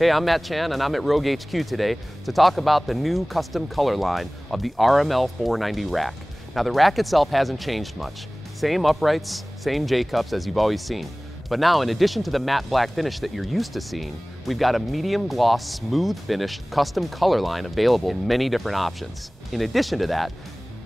Hey, I'm Matt Chan and I'm at Rogue HQ today to talk about the new custom color line of the RML 490 rack. Now the rack itself hasn't changed much. Same uprights, same J-cups as you've always seen. But now in addition to the matte black finish that you're used to seeing, we've got a medium gloss, smooth finish custom color line available in many different options. In addition to that,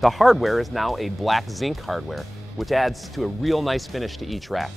the hardware is now a black zinc hardware, which adds to a real nice finish to each rack.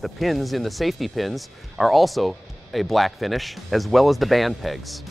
The pins in the safety pins are also a black finish, as well as the band pegs.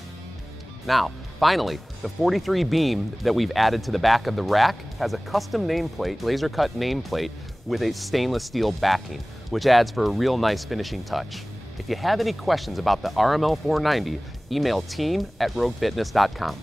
Now, finally, the 43 beam that we've added to the back of the rack has a custom nameplate, laser cut nameplate, with a stainless steel backing, which adds for a real nice finishing touch. If you have any questions about the RML 490, email team at roguefitness.com.